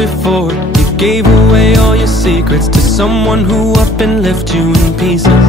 before. You gave away all your secrets To someone who up and left you in pieces.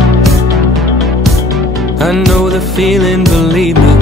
I know the feeling, believe me.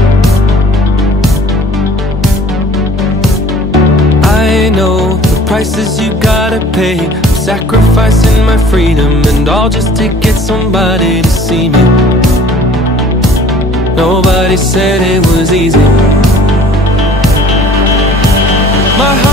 I know the prices you gotta pay. I'm sacrificing my freedom And all just to get somebody to see me. Nobody said it was easy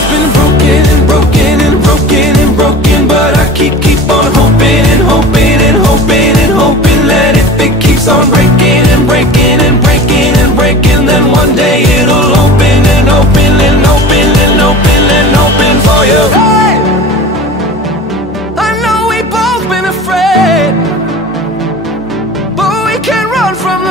Heart's been broken and broken and broken and broken But I keep, keep on hoping and hoping and hoping and hoping That if it keeps on breaking and breaking and breaking and breaking Then one day it'll open and open and open and open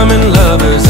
becoming lovers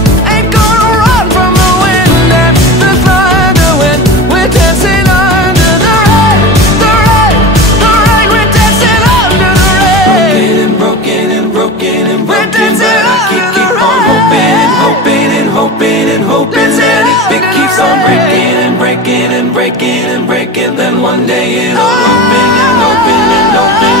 breaking and it and break it, and break it. then one day it'll open and open and open.